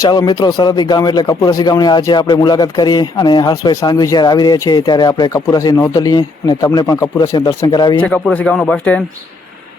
ચાલો મિત્રો, સરહદી ગામ એટલે કપુરસી ગામની આજે આપણે મુલાકાત કરીએ અને હર્ષભાઈ સાંગવી જ્યારે આવી રહ્યા છે ત્યારે આપણે કપુરસી નોંધ લઈએ અને તમને પણ કપુરસી દર્શન કરાવીએ. કપુરસી ગામનું બસ સ્ટેન્ડ,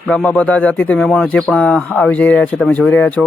ગામમાં બધા જ અતિથિ મહેમાનો જે પણ આવી જઈ રહ્યા છે તમે જોઈ રહ્યા છો.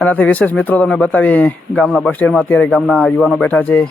એનાથી વિશેષ મિત્રો તમને બતાવીએ, ગામના બસ સ્ટેન્ડમાં અત્યારે ગામના યુવાનો બેઠા છે.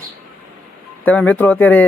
તમે મિત્રો અત્યારે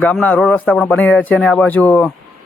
ગામના રોડ રસ્તા પણ બની રહ્યા છે અને આ બાજુ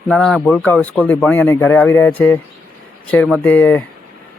નાના નાના ભૂલકાઓ સ્કૂલથી ભણી અને ઘરે આવી રહ્યા છે. શહેર મધ્યે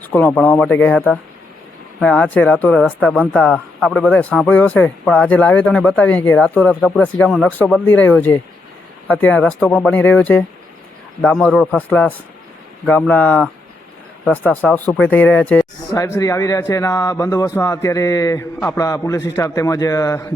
સ્કૂલમાં ભણવા માટે ગયા હતા. અને આ છે રાતોરાત રસ્તા બનતા. આપણે બધાએ સાંભળ્યું હશે, પણ આજે લાવે તમને બતાવીએ કે રાતોરાત કપુરાસી ગામનો નકશો બદલી રહ્યો છે. અત્યારે રસ્તો પણ બની રહ્યો છે. ડામર રોડ ફર્સ્ટ ક્લાસ. ગામના રસ્તા સાફ સફાઈ થઈ રહ્યા છે. સાહેબ, શ્રી આવી રહ્યા છે એના બંદોબસ્તમાં અત્યારે આપણા પોલીસ સ્ટાફ તેમજ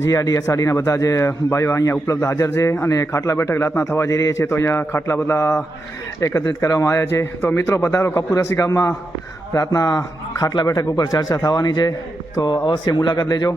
જીઆરડી એસઆરડીના બધા જે ભાઈઓ અહીંયા ઉપલબ્ધ હાજર છે અને ખાટલા બેઠક રાતના થવા જઈ રહી છે તો અહીંયા ખાટલા બધા એકત્રિત કરવામાં આવ્યા છે. તો મિત્રો, પધારો કપુરસી ગામમાં રાતના ખાટલા બેઠક ઉપર ચર્ચા થવાની છે. તો અવશ્ય મુલાકાત લેજો.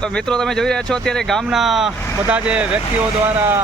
તો મિત્રો, તમે જોઈ રહ્યા છો અત્યારે ગામના બધા જે વ્યક્તિઓ દ્વારા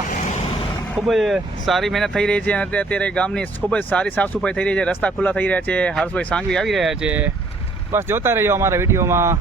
ખૂબ જ સારી મહેનત થઈ રહી છે અને અત્યારે ગામની ખૂબ જ સારી સાફ સફાઈ થઈ રહી છે રસ્તા ખુલ્લા થઈ રહ્યા છે હર્ષભાઈ સાંગવી આવી રહ્યા છે. બસ જોતા રહેજો અમારા વિડીયોમાં.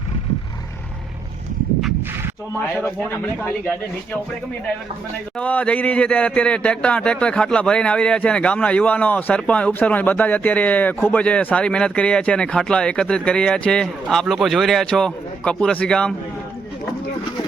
જઈ રહી છે ત્યારે અત્યારે ટ્રેક્ટર ટ્રેક્ટર ખાટલા ભરીને આવી રહ્યા છે અને ગામના યુવાનો સરપંચ ઉપસરપંચ બધા જ અત્યારે ખૂબ જ સારી મહેનત કરી રહ્યા છે અને ખાટલા એકત્રિત કરી રહ્યા છે. આપ લોકો જોઈ રહ્યા છો કપૂરસી ગામ.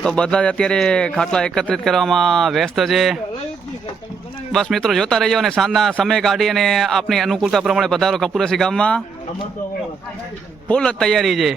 તો બધા જ અત્યારે ખાટલા એકત્રિત કરવામાં વ્યસ્ત છે. બસ મિત્રો, જોતા રહેજો અને સાંજના સમય કાઢી અને આપની અનુકૂળતા પ્રમાણે પધારો કપુરસી ગામમાં. ફૂલ જ તૈયારી છે.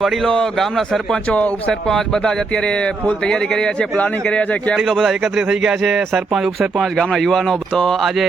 વડીલો, ગામના સરપંચો, ઉપસરપંચ બધા જ અત્યારે ફૂલ તૈયારી કરી રહ્યા છે, પ્લાનિંગ કરી રહ્યા છે. વડીલો બધા એકત્રિત થઈ ગયા છે, સરપંચ, ઉપસરપંચ, ગામના યુવાનો. તો આજે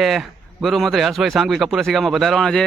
ગૃહમંત્રી હર્ષભાઈ સાંગવી કપુરસી ગામમાં વધારવાના છે.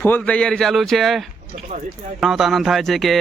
ફૂલ તૈયારી ચાલુ છે. જણાવતા આનંદ થાય છે કે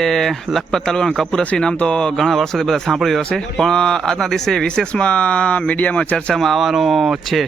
લખપત તાલુકાનું કપુરસી નામ તો ઘણા વર્ષોથી બધા સાંભળ્યું હશે, પણ આજના દિવસે વિશેષમાં મીડિયામાં ચર્ચામાં આવવાનો છે.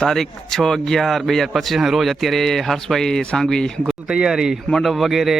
તારીખ છ અગિયાર બે હજાર પચીસના રોજ અત્યારે હર્ષભાઈ સાંગવી ગુરુ તૈયારી, મંડપ વગેરે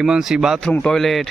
ઇમરજન્સી બાથરૂમ, ટોયલેટ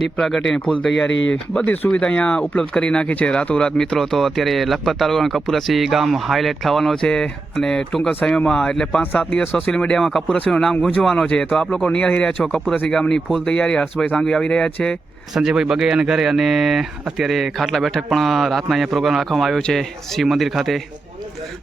દીપ પ્રાગટ્યની ફૂલ તૈયારી, બધી સુવિધા અહીંયા ઉપલબ્ધ કરી નાખી છે. રાતોરાત મિત્રો, તો અત્યારે લખપત તાલુકાના કપૂરસી ગામ હાઇલાઇટ થવાનો છે અને ટૂંક સમયમાં, એટલે પાંચ સાત દિવસ સોશિયલ મીડિયામાં કપુરસીનું નામ ગુંજવાનો છે. તો આપ લોકો નિહાળી રહ્યા છો કપૂરસી ગામની ફૂલ તૈયારી. હર્ષભાઈ સાંગવી આવી રહ્યા છે. સંજયભાઈ બગૈયાના ઘરે અને અત્યારે ખાટલા બેઠક પણ રાતના અહીંયા પ્રોગ્રામ રાખવામાં આવ્યો છે શિવ મંદિર ખાતે.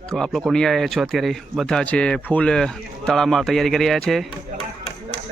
તો આપ લોકો નિહાળી છો. અત્યારે બધા છે ફૂલ તળામાં તૈયારી કરી રહ્યા છે.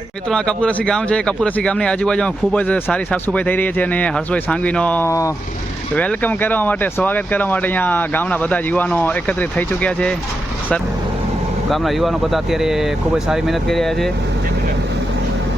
મિત્રો, આ કપુરસી ગામ છે. કપુરસી ગામની આજુબાજુમાં ખૂબ જ સારી સાફસફાઈ થઈ રહી છે અને હર્ષભાઈ સાંગવીનો વેલકમ કરવા માટે, સ્વાગત કરવા માટે અહીંયા ગામના બધા યુવાનો એકત્રિત થઈ ચૂક્યા છે. સર, ગામના યુવાનો બધા અત્યારે ખૂબ જ સારી મહેનત કરી રહ્યા છે.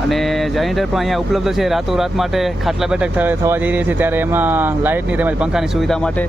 અને જનરેટર પણ અહીંયા ઉપલબ્ધ છે. રાતોરાત માટે ખાટલા બેઠક થવા જઈ રહી છે. ત્યારે એમાં લાઇટની તેમજ પંખાની સુવિધા માટે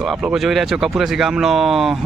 તો આપ લોકો જોઈ રહ્યા છો કપુરસી ગામનો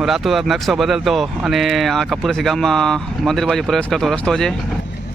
રાતોરાત નકશો બદલતો અને આ કપુરસી ગામમાં મંદિર બાજુ પ્રવેશ કરતો રસ્તો છે.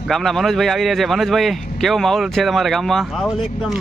ગામના મનોજભાઈ આવી રહ્યા છે. મનોજભાઈ, કેવો માહોલ છે તમારા ગામમાં? માહોલ એકદમ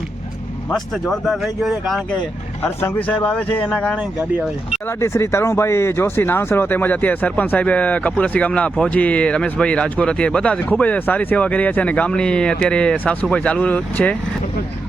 મસ્ત જોરદાર થઈ ગયો છે કારણ કે હર્ષ સંઘવી સાહેબ આવે છે, એના કારણે ગાડી આવે છે. તલાટી શ્રી તરુણભાઈ જોશી નાનસરો તેમજ અત્યારે સરપંચ સાહેબ કપૂરસી ગામના ફૌજી રમેશભાઈ રાજગોર અત્યારે બધા જ ખૂબ જ સારી સેવા કરી રહ્યા છે અને ગામની અત્યારે સાસુભાઈ ચાલુ છે.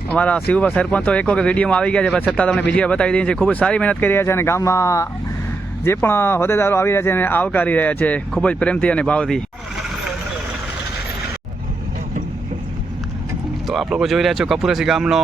અમારા શિવભાઈ સરપંચ એક વખત વિડીયોમાં આવી ગયા છે, પણ છતાં તમને બીજી વાર બતાવી દઈએ છીએ. ખૂબ જ સારી મહેનત કરી રહ્યા છે અને ગામમાં જે પણ હોદ્દેદારો આવી રહ્યા છે એને આવકારી રહ્યા છે, ખૂબ જ પ્રેમથી અને ભાવથી. તો આપ લોકો જોઈ રહ્યા છો કપુરસી ગામનો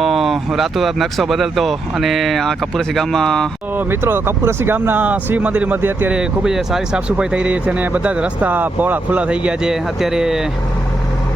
રાતોરાત નકશો બદલતો અને આ કપુરસી ગામમાં તો મિત્રો, કપુરસી ગામના શિવ મંદિર મધ્ય અત્યારે ખૂબ જ સારી સાફ સફાઈ થઈ રહી છે અને બધા જ રસ્તા પહોળા ખુલ્લા થઈ ગયા છે. અત્યારે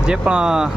જે પણ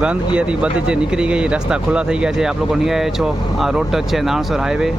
ગંદકી હતી બધી જે નીકળી ગઈ, રસ્તા ખુલ્લા થઈ ગયા છે. આપ લોકો નિહાળે છો. આ રોડ ટચ છે નાણસર હાઈવે.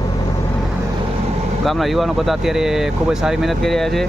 ગામના યુવાનો બધા અત્યારે ખૂબ જ સારી મહેનત કરી રહ્યા છે.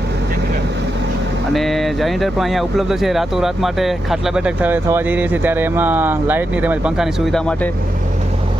અને જનરેટર પણ અહીંયા ઉપલબ્ધ છે. રાતોરાત માટે ખાટલા બેઠક થવા જઈ રહી છે ત્યારે એમાં લાઇટની તેમજ પંખાની સુવિધા માટે.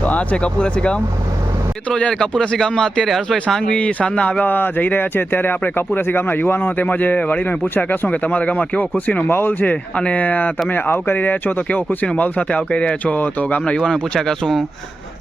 તો આ છે કપૂરસી ગામ. મિત્રો, જ્યારે કપૂરસી ગામમાં અત્યારે હર્ષભાઈ સાંગવી સાંજના આવ્યા જઈ રહ્યા છે, ત્યારે આપણે કપૂરસી ગામના યુવાનો તેમજ વડીલોને પૂછ્યા કરશું કે તમારા ગામમાં કેવો ખુશીનો માહોલ છે અને તમે આવકારી રહ્યા છો તો કેવો ખુશીનો માહોલ સાથે આવકારી રહ્યા છો? તો ગામના યુવાનોને પૂછ્યા કરશું.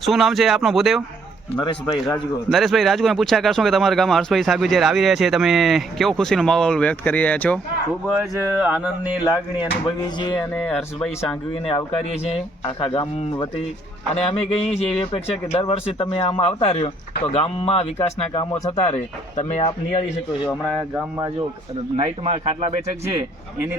શું નામ છે આપનો? ભૂદેવ? નરેશભાઈ રાજગોર. નરેશભાઈ રાજગોર પૂછ્યા કરશો કે તમારા ગામમાં હર્ષભાઈ સાગવી જ્યારે આવી રહ્યા છે. તમે કેવો ખુશીનો માહોલ વ્યક્ત કરી રહ્યા છો? ખૂબ જ આનંદની લાગણી અનુભવી છે અને હર્ષભાઈ સાંઘવીને આવકારીએ છીએ. આખા ગામ વતી અને અમે કહીએ છીએ એવી અપેક્ષા કે દર વર્ષે તમે આમાં આવતા રહ્યો, તો ગામમાં વિકાસના કામો થતા રહે. તમે આપ નિહાળી શકો છો. હમણાં ગામમાં જો નાઇટમાં ખાટલા બેઠક છે, એની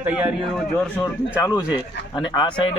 તૈયારીઓ જોરશોરથી ચાલુ છે. અને આ સાઈડ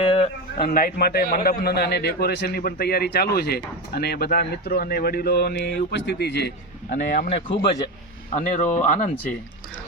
નાઇટ માટે મંડપનો અને ડેકોરેશનની પણ તૈયારી ચાલુ છે. અને બધા મિત્રો અને વડીલોની ઉપસ્થિતિ છે. અને અમને ખૂબ જ અનેરો આનંદ છે.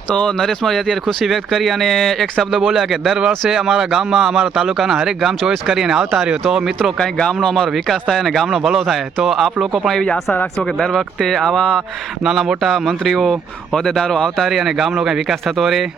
તો નરેશભાઈ અત્યારે ખુશી વ્યક્ત કરી અને એક શબ્દ બોલ્યા કે દર વર્ષે અમારા ગામમાં, અમારા તાલુકાના હરેક ગામ ચોઈસ કરીને આવતા રહ્યો. તો મિત્રો કંઈક ગામનો અમારો વિકાસ થાય અને ગામનો ભલો થાય. તો આપ લોકો પણ એવી આશા રાખશો કે દર વખતે આવા નાના મોટા મંત્રીઓ, હોદ્દેદારો આવતા રહે અને ગામનો કંઈ વિકાસ થતો રહે.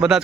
બધા જ